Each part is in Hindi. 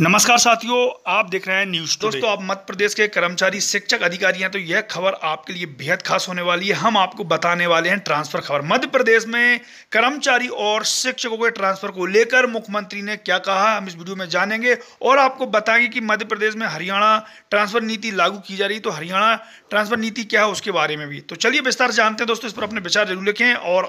नमस्कार साथियों, आप देख रहे हैं न्यूज़ दोस्तों, आप मध्य प्रदेश के कर्मचारी, शिक्षक, अधिकारी हैं तो यह खबर आपके लिए बेहद खास होने वाली है। हम आपको बताने वाले हैं ट्रांसफ़र खबर। मध्य प्रदेश में कर्मचारी और शिक्षकों के ट्रांसफ़र को लेकर मुख्यमंत्री ने क्या कहा, हम इस वीडियो में जानेंगे। और आपको बताएँगे कि मध्य प्रदेश में हरियाणा ट्रांसफ़र नीति लागू की जा रही तो हरियाणा ट्रांसफ़र नीति क्या है, उसके बारे में भी। तो चलिए विस्तार जानते हैं दोस्तों, इस पर अपने विचार ज़रूर लिखें और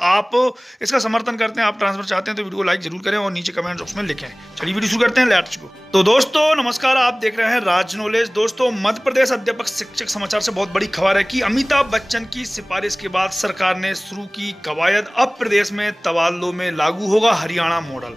आप इसका समर्थन करते हैं, आप ट्रांसफ़र चाहते हैं तो वीडियो लाइक ज़रूर करें और नीचे कमेंट बॉक्स में लिखें। चलिए वीडियो शुरू करते हैं लेट्स को तो दोस्तों, नमस्कार, आप देख रहे हैं राज नॉलेज। दोस्तों मध्य प्रदेश अध्यापक शिक्षक समाचार से बहुत बड़ी खबर है कि अमिताभ बच्चन की सिफारिश के बाद सरकार ने शुरू की कवायद। अब प्रदेश में तबादलों में लागू होगा हरियाणा मॉडल।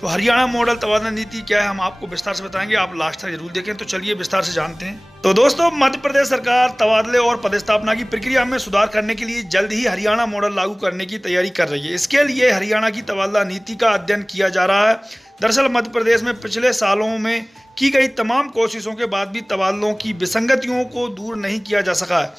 तो हरियाणा मॉडल तबादला नीति क्या है, हम आपको विस्तार से बताएँगे। आप लास्ट तक ज़रूर देखें तो चलिए विस्तार से जानते हैं। तो दोस्तों मध्य प्रदेश सरकार तबादले और पदस्थापना की प्रक्रिया में सुधार करने के लिए जल्द ही हरियाणा मॉडल लागू करने की तैयारी कर रही है। इसके लिए हरियाणा की तबादला नीति का अध्ययन किया जा रहा है। दरअसल मध्य प्रदेश में पिछले सालों में की गई तमाम कोशिशों के बाद भी तबादलों की विसंगतियों को दूर नहीं किया जा सका। है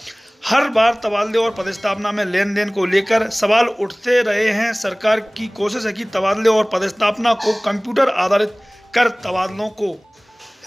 हर बार तबादले और पदस्थापना में लेन देन को लेकर सवाल उठते रहे हैं। सरकार की कोशिश है कि तबादले और पदस्थापना को कंप्यूटर आधारित कर तबादलों को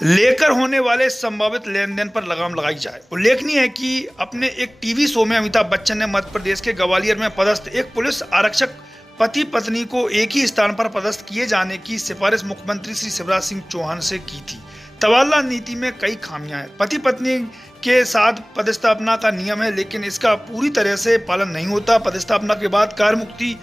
लेकर होने वाले संभावित लेन देन पर लगाम लगाई जाए। उल्लेखनीय है कि अपने एक टीवी शो में अमिताभ बच्चन ने मध्य प्रदेश के ग्वालियर में पदस्थ एक पुलिस आरक्षक पति पत्नी को एक ही स्थान पर पदस्थ किए जाने की सिफारिश मुख्यमंत्री श्री शिवराज सिंह चौहान से की थी। तबादला नीति में कई खामियाँ हैं। पति पत्नी के साथ पदस्थापना का नियम है, लेकिन इसका पूरी तरह से पालन नहीं होता। पदस्थापना के बाद कार्य मुक्ति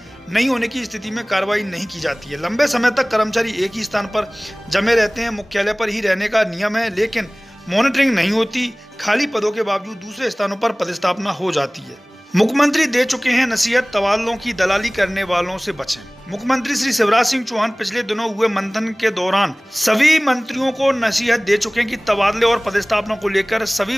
नहीं होने की स्थिति में कार्रवाई नहीं की जाती है। लंबे समय तक कर्मचारी एक ही स्थान पर जमे रहते हैं। मुख्यालय पर ही रहने का नियम है, लेकिन मॉनिटरिंग नहीं होती। खाली पदों के बावजूद दूसरे स्थानों पर पदस्थापना हो जाती है। मुख्यमंत्री दे चुके हैं नसीहत, तबादलों की दलाली करने वालों से बचें। मुख्यमंत्री श्री शिवराज सिंह चौहान पिछले दिनों हुए मंथन के दौरान सभी मंत्रियों को नसीहत दे चुके हैं कि तबादले और पदस्थापना को लेकर सभी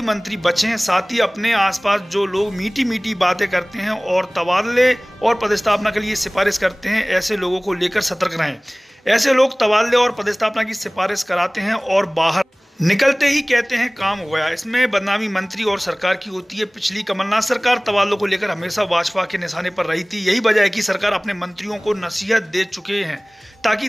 मंत्री बचें, साथ ही अपने आसपास जो लोग मीठी मीठी बातें करते हैं और तबादले और पदस्थापना के लिए सिफारिश करते हैं, ऐसे लोगों को लेकर सतर्क रहें। ऐसे लोग तबादले और पदस्थापना की सिफारिश कराते हैं और बाहर निकलते ही कहते हैं, काम हो गया। इसमें बदनामी मंत्री और सरकार की होती है। पिछली कमलनाथ सरकार तवालों को लेकर हमेशा भाजपा के निशाने पर रही थी। यही वजह है कि सरकार अपने मंत्रियों को नसीहत दे चुके हैं, ताकि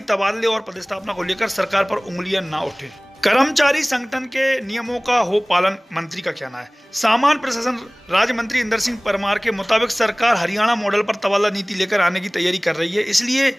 तबादले और पदस्थापना को लेकर सरकार पर उंगलियाँ ना उठे। कर्मचारी संगठन के नियमों का हो पालन मंत्री का कहना है। सामान्य प्रशासन राज्य मंत्री इंदर सिंह परमार के मुताबिक सरकार हरियाणा मॉडल पर तबादला नीति लेकर आने की तैयारी कर रही है। इसलिए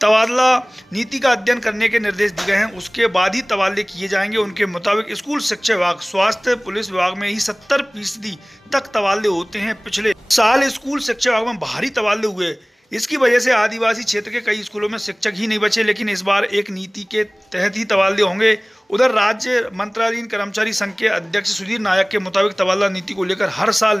तबादला नीति का अध्ययन करने के निर्देश दिए गए हैं। उसके बाद ही तबादले किए जाएँगे। उनके मुताबिक स्कूल, शिक्षा विभाग, स्वास्थ्य, पुलिस विभाग में ही सत्तर फ़ीसदी तक तबादले होते हैं। पिछले साल स्कूल, शिक्षा विभाग में भारी तबादले हुए। इसकी वजह से आदिवासी क्षेत्र के कई स्कूलों में शिक्षक ही नहीं बचे, लेकिन इस बार एक नीति के तहत ही तबादले होंगे। उधर राज्य मंत्रालयीन कर्मचारी संघ के अध्यक्ष सुधीर नायक के मुताबिक तबादला नीति को लेकर हर साल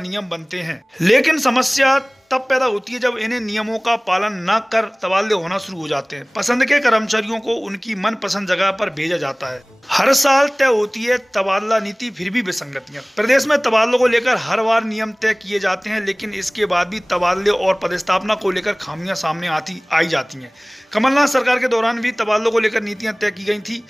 नियम बनते हैं। लेकिन समस्या तब पैदा होती है जब इन्हें नियमों का पालन न कर तबादले होना शुरू हो जाते हैं। पसंद के कर्मचारियों को उनकी मनपसंद जगह पर भेजा जाता है। हर साल तय होती है तबादला नीति फिर भी विसंगतियाँ। प्रदेश में तबादलों को लेकर हर बार नियम तय किए जाते हैं, लेकिन इसके बाद भी तबादले और पदस्थापना को लेकर खामियाँ सामने आती, आई जाती हैं। कमलनाथ सरकार के दौरान भी तबादलों को लेकर नीतियाँ तय की गई थी।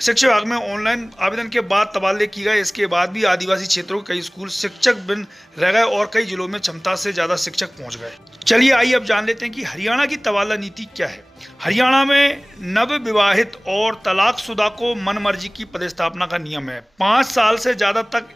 शिक्षा विभाग में ऑनलाइन आवेदन के बाद तबादले किए गए। इसके बाद भी आदिवासी क्षेत्रों के कई स्कूल शिक्षक बिन रह गए और कई जिलों में क्षमता से ज़्यादा शिक्षक पहुँच गए। चलिए आइए अब जान लेते हैं कि हरियाणा की तबादला नीति क्या है। हरियाणा में नव विवाहित और तलाकशुदा को मन मर्ज़ी की पदस्थापना का नियम है। पाँच साल से ज़्यादा तक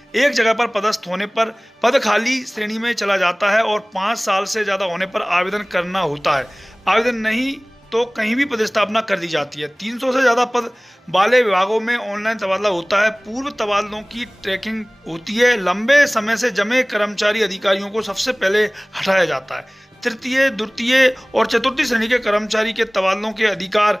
एक जगह पर पदस्थ होने पर पद खाली श्रेणी में चला जाता है और पाँच साल से ज़्यादा होने पर आवेदन करना होता है। आवेदन नहीं तो कहीं भी पदस्थापना कर दी जाती है। 300 से ज़्यादा पद वाले विभागों में ऑनलाइन तबादला होता है। पूर्व तबादलों की ट्रैकिंग होती है। लंबे समय से जमे कर्मचारी अधिकारियों को सबसे पहले हटाया जाता है। तृतीय, द्वितीय और चतुर्थी श्रेणी के कर्मचारी के तबादलों के अधिकार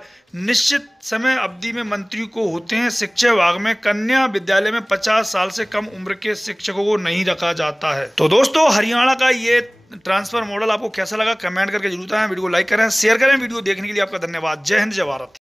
निश्चित समय अवधि में मंत्री को होते हैं। शिक्षा विभाग में कन्या विद्यालय में 50 साल से कम उम्र के शिक्षकों को नहीं रखा जाता है। तो दोस्तों, हरियाणा का ये ट्रांसफ़र मॉडल आपको कैसा लगा? कमेंट करके ज़रूर बताएँ। वीडियो को लाइक करें शेयर करें। वीडियो देखने के लिए आपका धन्यवाद। जय हिंद, जय भारत।